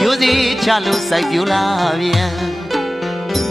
မျိုးစီချလို့စိုက်ပြူလာပြန်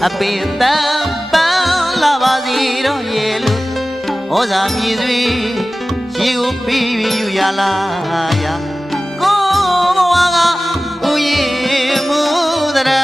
အပင်တန်ပန်းလာပါစီတော့ရဲ့လို့ဩဇာမြည်စွေရေကိုပြီးပြီးယူရလာရကိုဘဝကဥယျာဉ်မှုတရံ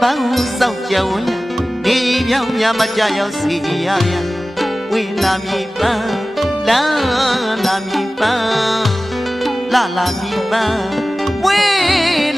ပန်းဟုစောက်ကြဝန်းနေကြီးပြောင်းများမကြရောက်စီရပြန်ဝေလာမည်ပန်းလာလာမည်ပန်း လာလာမည်ပန်းဝေ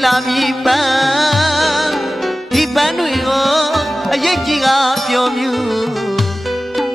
လာမည်ပန်းဒီပန်းတွေကိုအရေးကြီးကပျော်မြူ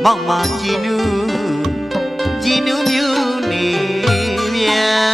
မောက်မာကြည်နူးကြည်နူးမြူးနေမြန်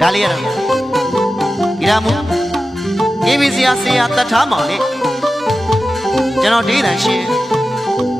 ဒါလေးရတော့ဒီရမူ ABC ဆရာဆရာတတ်ထားမောင်လေ ကျွန်တော်ဒေးတန်ရှင်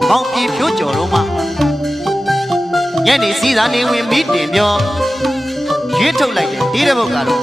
မောင်ပြေဖြိုးကြော်တော့မှညနေစည်းစာနေဝင်မိတင်ပြောရွေးထုတ်လိုက်တယ်ဒီတဲ့ဘုတ်ကတော့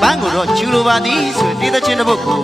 ဘန်းကိုတော့ချူလိုပါသည်ဆိုရင်တေးသချင်းတစ်ပုတ်ကို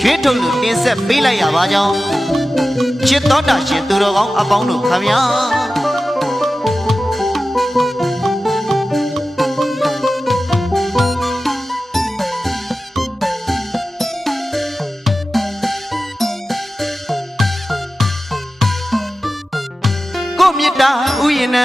ရွေးထုတ်လို့တင်ဆက်ပေးလိုက်ရပါကြောင်းချစ်တော်တာရှင်သူတော်ကောင်းအပေါင်းတို့ခမညာ တ်တာဥယျာဏ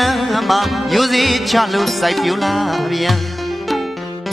မှာမျိုးစေ့ချလို့စိုက်ပြူလာပြန်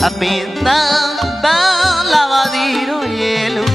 အပင်တန်တန်လာပါသည်တို့ရဲ့လို့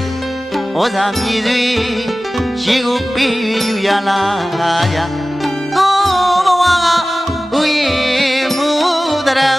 ဩဇာမြည်စွေရေကိုပြီးယူရလာရကိုဘဝကဥယျာဉ်မူတရံ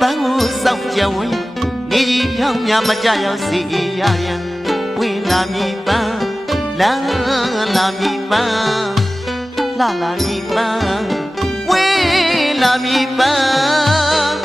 ပန်းကိုစောက်ကြဝင်းနေကြီးပြောင်းများမကြရောက်စီရပြန်ဝင်လာမည်ပန်းလာလာမည်ပန်း လာလာမီပန်းဝေးလာမီပန်း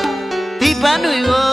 ဒီပန်းတွေကို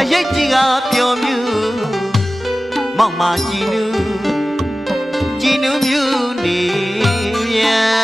အရေးကြီးကပျော်မြူမောက်မာကြည်နူးကြည်နူးမြူးနေပြန်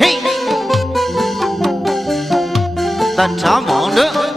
ဟေးတတ်ချ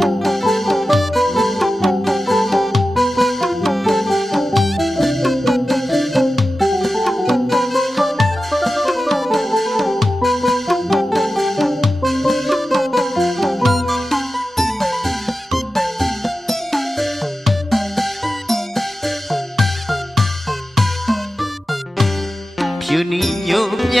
မြ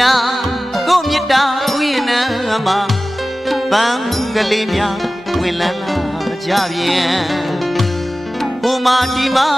ကိုမြတ်တာဥယျာဏမှာပန်းကလေးများဝင်လန်းလာကြပြန်ဟိုမာဒီမာ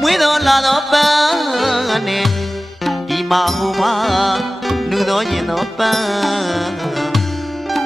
မွေးတော်လာတော့ပန်းနဲ့ဒီမာဟိုမာနူတော်ရင်တော်ပန်း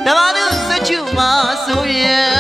တဘာသူစချူမာဆိုရင်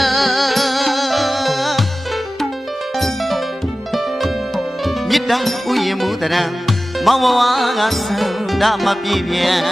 မြစ်တာဥယျာဉ်မူတရံ မောင်ဘဝကဆန္ဒမပြည့်ပြန်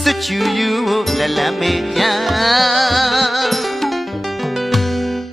စစ်ချူယူလက်လမ်းမေးပြန်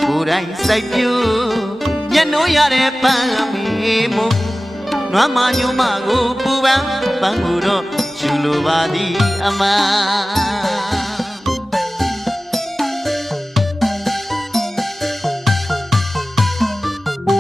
ကိုယ်တိုင်စိုက်ပြူညနိုးရတဲ့ပန်းမီမို့နွမ်းမညိုမကိုပူပန်းပန်းကိုတော့ယူလိုပါသည်အမန်